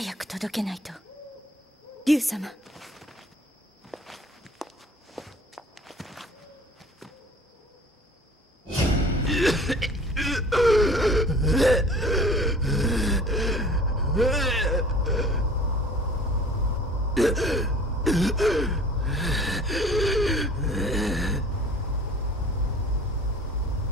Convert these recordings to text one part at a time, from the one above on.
早く届けないと。竜様。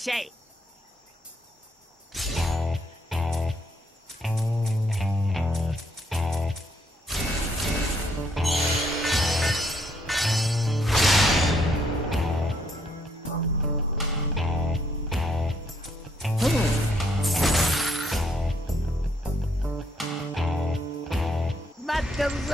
say.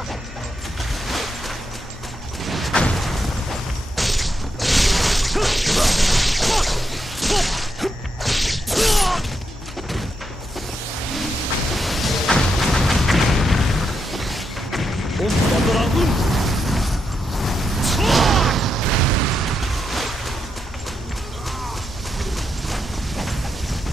But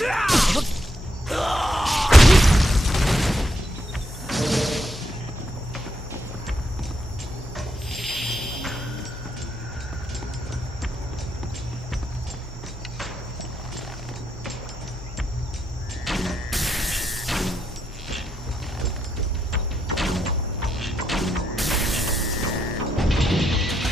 Die!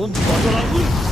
我们跑到哪？